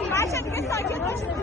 你玩一下你跟少去